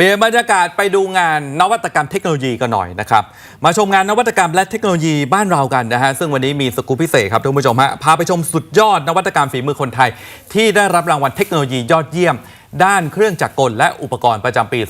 เปลี่ยนบรรยากาศไปดูงานนวัตกรรมเทคโนโลยีกันหน่อยนะครับ มาชมงานนวัตกรรมและเทคโนโลยีบ้านเรากันนะฮะซึ่งวันนี้มีสกูปพิเศษครับท่านผู้ชมฮะพาไปชมสุดยอดนวัตกรรมฝีมือคนไทย ที่ได้รับรางวัลเทคโนโลยียอดเยี่ยม ด้านเครื่องจักรกลและอุปกรณ์ประจำปี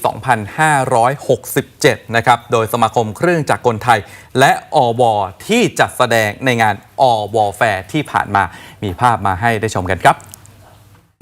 2567 นะครับโดยสมาคมเครื่องจักรกลไทย และอวที่จัดแสดงในงานอวแฟร์ที่ผ่านมามีภาพมาให้ได้ชมกันครับ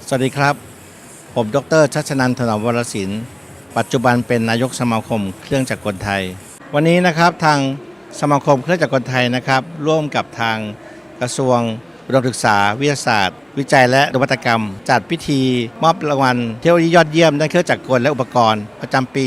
สวัสดีครับ ผมดรชัชนันท์ถนอมวรศิลป์ ปัจจุบันเป็นนายกสมาคมเครื่องจักรกลไทย วันนี้นะครับทางสมาคมเครื่องจักรกลไทยนะครับ ร่วมกับทางกระทรวงอุดมศึกษาวิทยาศาสตร์ วิจัยและนวัตกรรม จัดพิธีมอบรางวัลเทคโนโลยียอดเยี่ยมด้านเครื่องจักรกลและอุปกรณ์ประจำปี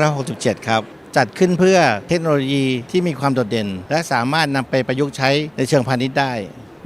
2567 ครับจัดขึ้นเพื่อเทคโนโลยีที่มีความโดดเด่น และสามารถนำไปประยุกต์ใช้ในเชิงพาณิชย์ได้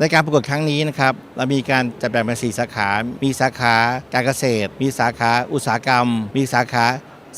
ในการประกวดครั้งนี้นะครับเรามีการจัดแบ่งเป็น4สาขา มีสาขาการเกษตร มีสาขาอุตสาหกรรม มีสาขา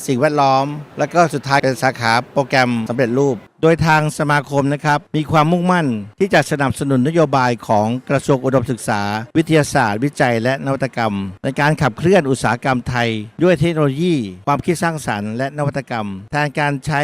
สิ่งแวดล้อม แล้วก็สุดท้ายเป็นสาขาโปรแกรมสำเร็จรูป โดยทางสมาคมนะครับมีความมุ่งมั่นที่จะสนับสนุนนโยบายของกระทรวงอุดมศึกษา วิทยาศาสตร์ วิจัย และนวัตกรรม ในการขับเคลื่อนอุตสาหกรรมไทย ด้วยเทคโนโลยี ความคิดสร้างสรรค์และนวัตกรรมแทนการใช้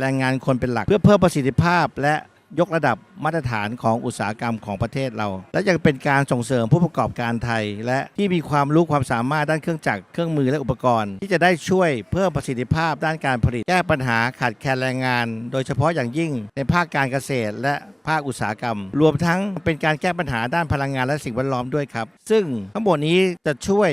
แรงงานคนเป็นหลัก เพื่อเพิ่มประสิทธิภาพและ ยกระดับมาตรฐานของอุตสาหกรรมของประเทศเรา และยังเป็นการส่งเสริมผู้ประกอบการไทย และที่มีความรู้ความสามารถด้านเครื่องจักรเครื่องมือและอุปกรณ์ ที่จะได้ช่วยเพิ่มประสิทธิภาพด้านการผลิตแก้ปัญหาขาดแคลนแรงงาน โดยเฉพาะอย่างยิ่งในภาคการเกษตร และภาคอุตสาหกรรม รวมทั้งเป็นการแก้ปัญหาด้านพลังงานและสิ่งแวดล้อมด้วยครับ ซึ่งทั้งหมดนี้จะช่วย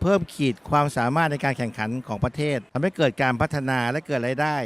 เพิ่มขีดความสามารถในการแข่งขันของประเทศทำให้เกิดการพัฒนาและเกิดรายได้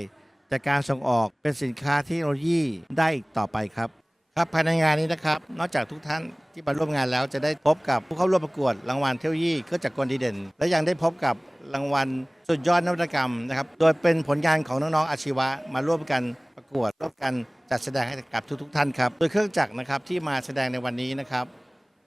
จากการส่งออกเป็นสินค้าเทคโนโลยีได้อีกต่อไปครับ ครับภายในงานนี้นะครับ นอกจากทุกท่านที่มาร่วมงานแล้วจะได้พบกับผู้เข้าร่วมประกวดรางวัลเทคโนโลยีเครื่องจักรกลดีเด่น และยังได้พบกับรางวัลสุดยอดนวัตกรรมนะครับโดยเป็นผลงานของน้องๆอาชีวะมาร่วมกันประกวดร่วมกันจัดแสดงให้กับทุกๆท่านครับโดยเครื่องจักรนะครับที่มาแสดงในวันนี้นะครับ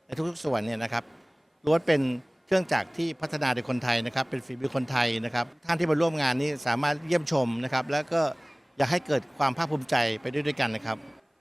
ในทุกๆส่วนเนี่ยนะครับล้วนเป็น เครื่องจักรที่พัฒนาโดยคนไทยนะครับ เป็นฝีมือคนไทยนะครับ ท่านที่มาร่วมงานนี้สามารถเยี่ยมชมนะครับ แล้วก็อยากให้เกิดความภาคภูมิใจไปด้วยด้วยกันนะครับ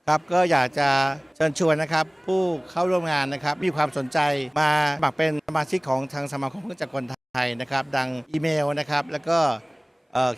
ครับก็อยากจะเชิญชวนนะครับ ผู้เข้าร่วมงานนะครับ มีความสนใจมาสมัครเป็นสมาชิกของทางสมาคมเครื่องจักรกลไทยนะครับ ดังอีเมลนะครับ แล้วก็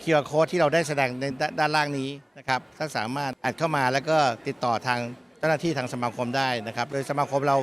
คิวอาร์โค้ดที่เราได้แสดงในด้านล่างนี้นะครับท่านสามารถแอดเข้ามาแล้วก็ติดต่อทางเจ้าหน้าที่ทางสมาคมได้นะครับ โดยสมาคมเรา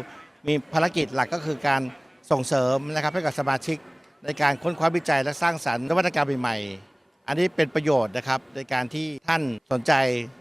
มีภารกิจหลักก็คือการ ส่งเสริมนะครับให้กับสมาชิกในการค้นคว้าวิจัยและสร้างสรรค์นวัตกรรมใหม่ๆ อันนี้เป็นประโยชน์นะครับในการที่ท่านสนใจ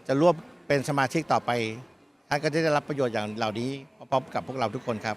จะร่วมเป็นสมาชิกต่อไป ท่านก็จะได้รับประโยชน์อย่างเหล่านี้พร้อมกับพวกเราทุกคนครับ